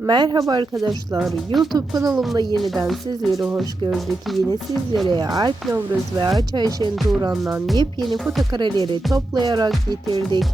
Merhaba arkadaşlar. YouTube kanalımda yeniden sizleri hoş gördük. Yine sizlere Alp Novruz ve Ayça Ayşen Turan'dan yepyeni foto kareleri toplayarak getirdik.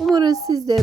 Umarız sizler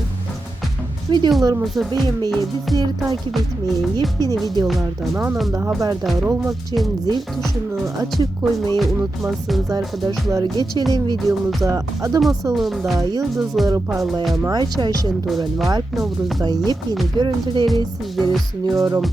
videolarımızı beğenmeyi, bizleri takip etmeyi, yepyeni videolardan anında haberdar olmak için zil tuşunu açık koymayı unutmazsınız arkadaşlar. Geçelim videomuza. Adı masalında yıldızları parlayan Ayça Ayşen Turan ve Alp Novruz'dan yepyeni görüntüleri sizlere sunuyorum.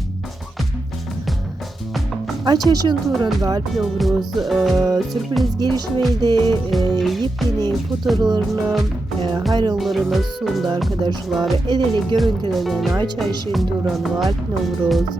Turan ve Alp Novruz e, sürpriz gelişmeyle e, yepyeni fotoğraflarını e, hayranlarına sundu arkadaşlar. El ele görüntülenen Ayşen Turan ve Alp Novruz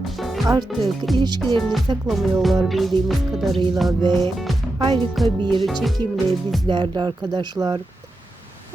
artık ilişkilerini saklamıyorlar bildiğimiz kadarıyla ve harika bir çekimle bizlerle arkadaşlar.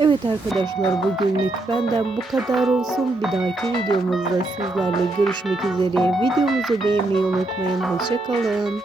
Evet arkadaşlar bugünlük benden bu kadar olsun. Bir dahaki videomuzda sizlerle görüşmek üzere. Videomuzu beğenmeyi unutmayın. Hoşçakalın.